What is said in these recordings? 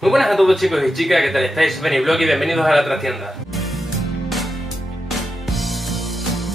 Muy buenas a todos chicos y chicas, ¿qué tal estáis? Soy Blog y bienvenidos a La Trastienda.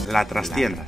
La trastienda.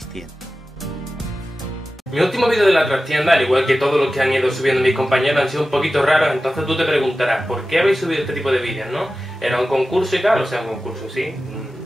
Mi último vídeo de La Trastienda, al igual que todos los que han ido subiendo mis compañeros, han sido un poquito raros, entonces tú te preguntarás, ¿por qué habéis subido este tipo de vídeos, no? ¿Era un concurso y tal? O sea, un concurso, ¿sí? Mm,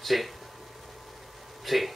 Sí. Sí.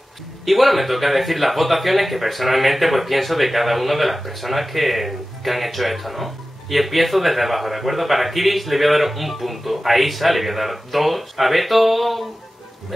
Y bueno, me toca decir las votaciones que personalmente pues pienso de cada una de las personas que, que han hecho esto, ¿no? Y empiezo desde abajo, ¿de acuerdo? Para Kiris le voy a dar un punto. A Isa le voy a dar dos. A Beto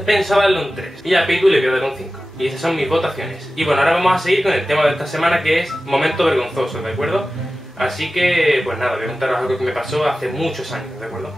pensaba darle un 3. Y a Pitu le voy a dar un 5. Y esas son mis votaciones. Y bueno, ahora vamos a seguir con el tema de esta semana que es momento vergonzoso, ¿de acuerdo? Así que, pues nada, voy a contaros algo que me pasó hace muchos años, ¿de acuerdo?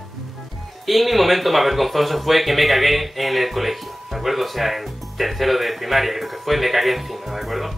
Y mi momento más vergonzoso fue que me cagué en el colegio, ¿de acuerdo? O sea, en tercero de primaria creo que fue, me cagué encima, ¿de acuerdo?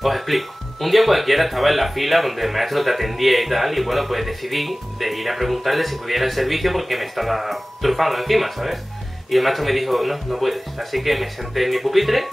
Os explico. Un día cualquiera estaba en la fila donde el maestro te atendía y tal, y bueno, pues decidí de ir a preguntarle si pudiera el servicio porque me estaba trufando encima, ¿sabes? Y el maestro me dijo, no, no puedes. Así que me senté en mi pupitre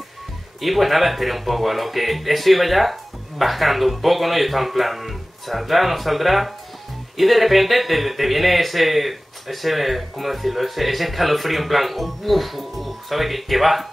y pues nada, esperé un poco a lo que eso iba ya bajando un poco, ¿no? Yo estaba en plan, ¿saldrá, no saldrá? Y de repente te, te viene ese, ese, ¿cómo decirlo? Ese, escalofrío en plan, uff, ¿sabes? Que, que va.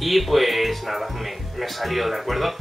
Y pues nada, me, me salió, ¿de acuerdo?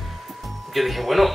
Yo dije, bueno,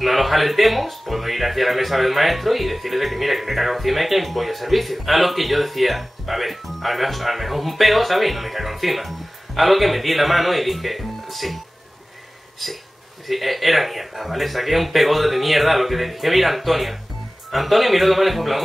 no nos alertemos, puedo ir hacia la mesa del maestro y decirle que mira, que me cago encima y que voy a servicio. A lo que yo decía, a ver, al menos, al menos un peo, ¿sabes? Y no me cago encima. A lo que metí la mano y dije, sí, sí, sí, e, era mierda, ¿vale? Saqué un pegote de mierda a lo que le dije, mira, Antonio. Antonio miró de mano y plan...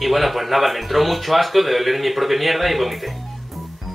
y bueno, pues nada, me entró mucho asco de oler mi propia mierda y vomité.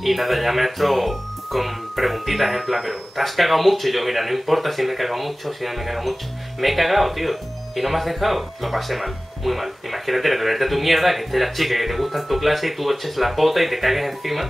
Y nada, ya maestro con preguntitas en plan, pero ¿te has cagado mucho? Y yo, mira, no importa si me he cagado mucho, si no me he cagado mucho. Me he cagado, tío. Y no me has dejado. Lo pasé mal, muy mal. Imagínate dolerte tu mierda, que esté la chica que te gusta en tu clase y tú eches la pota y te cagues encima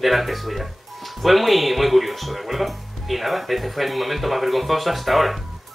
delante suya. Fue muy, muy curioso, ¿de acuerdo? Y nada, este fue mi momento más vergonzoso hasta ahora.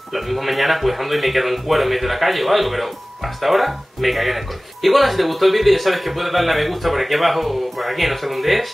Lo mismo mañana pues ando y me quedo en cuero en medio de la calle o algo, pero hasta ahora me cagué en el colegio. Y bueno, si te gustó el vídeo ya sabes que puedes darle a me gusta por aquí abajo o por aquí, no sé dónde es.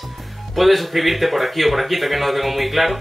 Puedes suscribirte por aquí o por aquí, todavía no lo tengo muy claro.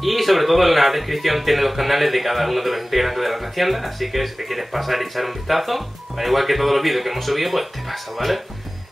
Y sobre todo en la descripción tiene los canales de cada uno de los integrantes de la tienda, así que si te quieres pasar y echar un vistazo, al igual que todos los vídeos que hemos subido, pues te pasa, ¿vale?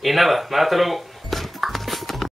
Y nada, nada, hasta luego.